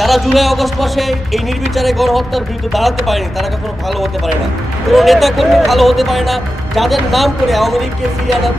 যারা জুলাই অগস্ট মাসে এই নির্বিচারে গণহত্যার বিরুদ্ধে দাঁড়াতে পারেনি, তারা কখনো ভালো হতে পারে না। কোনো নেতা কর্মী ভালো হতে পারে না, যাদের নাম করে আওয়ামী লীগকে ফিরিয়ে আনার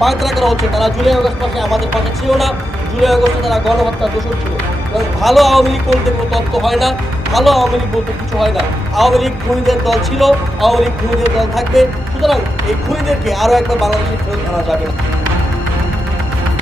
পায়তারা করা হচ্ছে, তারা জুলাই অগস্ট মাসে আমাদের পাশে ছিল না, জুলাই অগস্টে তারা গণহত্যা দোষর ছিল। এবং ভালো আওয়ামী লীগ বলতে কোনো তত্ত্ব হয় না, ভালো আওয়ামী লীগ বলতে কিছু হয় না। আওয়ামী লীগ খুনিদের দল ছিল, আওয়ামী লীগ খুনিদের দল থাকবে, সুতরাং এই খুনিদেরকে আরও একবার বাংলাদেশে ফেরত আনা যাবে। না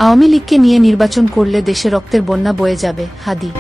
আওয়ামী লীগকে নিয়ে নির্বাচন করলে দেশে রক্তের বন্যা বয়ে যাবে, হাদি।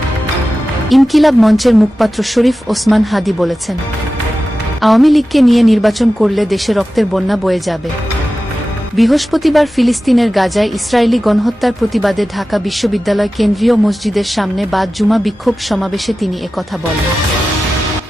ইনকিলাব মঞ্চের মুখপাত্র শরীফ ওসমান হাদি বলেছেন, আওয়ামী লীগকে নিয়ে নির্বাচন করলে দেশে রক্তের বন্যা বয়ে যাবে। বৃহস্পতিবার ফিলিস্তিনের গাজায় ইসরায়েলি গণহত্যার প্রতিবাদে ঢাকা বিশ্ববিদ্যালয় কেন্দ্রীয় মসজিদের সামনে বাদ জুমা বিক্ষোভ সমাবেশে তিনি একথা বলেন।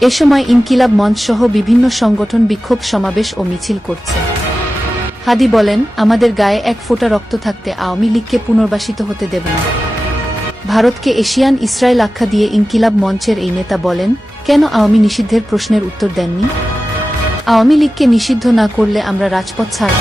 এ সময় ইনকিলাব মঞ্চ সহ বিভিন্ন সংগঠন বিক্ষোভ সমাবেশ ও মিছিল করছে। হাদি বলেন, আমাদের গায়ে এক ফোঁটা রক্ত থাকতে আওয়ামী লীগকে পুনর্বাসিত হতে দেব না। ভারতকে এশিয়ান ইসরায়েল আখ্যা দিয়ে ইনকিলাব মঞ্চের এই নেতা বলেন, কেন আওয়ামী নিষিদ্ধের প্রশ্নের উত্তর দেননি? আওয়ামী লীগকে নিষিদ্ধ না করলে আমরা রাজপথ ছাড়ব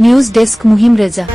নিউজ ডেস্ক মুহিম রেজা।